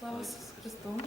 Слава Ісусу Христу!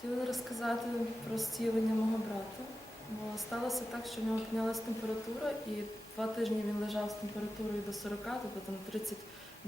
Хотіла розказати про зцілення мого брата. Бо сталося так, що в нього піднялася температура, і два тижні він лежав з температурою до 40, тобто там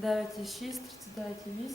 39,6, 39,8,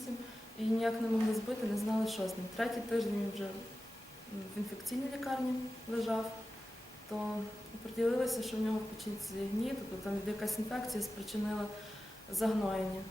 і ніяк не могли збити, не знали, що з ним. Третій тиждень він вже в інфекційній лікарні лежав, то приділилося, що в нього в печінці гній, тобто там якась інфекція спричинила загноєння.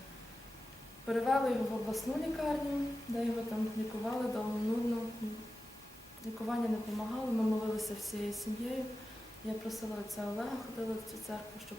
Перевели його в обласну лікарню, де його там лікували довго нудно. Лікування не допомагало, ми молилися всією сім'єю. Я просила отця Олега, ходила в цю церкву, щоб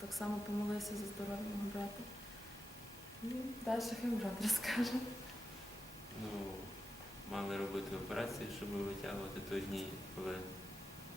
так само помолитися за здоров'я мого брата. Далі хай брат розкаже. Ну, мали робити операцію, щоб витягувати той гній, але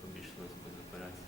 обійшлось без операції.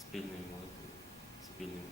Спільною молитвою, спільним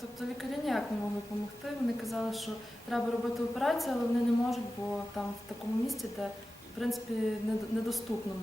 Тобто лікарі ніяк не могли допомогти. Вони казали, що треба робити операцію, але вони не можуть, бо там в такому місці, де в принципі нед- недоступному.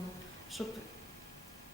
Щоб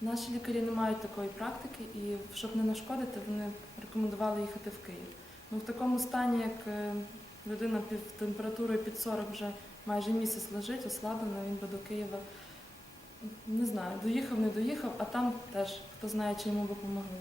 наші лікарі не мають такої практики, і щоб не нашкодити, вони рекомендували їхати в Київ. Ну в такому стані, як е, людина під температурою під 40 вже майже місяць лежить, ослаблена, він би до Києва. Не знаю, доїхав, не доїхав, а там теж хто знає, чи йому би допомогли.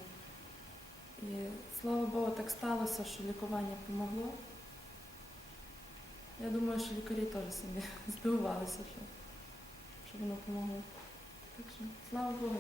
І слава Богу, так сталося, що лікування допомогло. Я думаю, що лікарі теж самі здивувалися, що, що воно допомогло. Так що, слава Богу.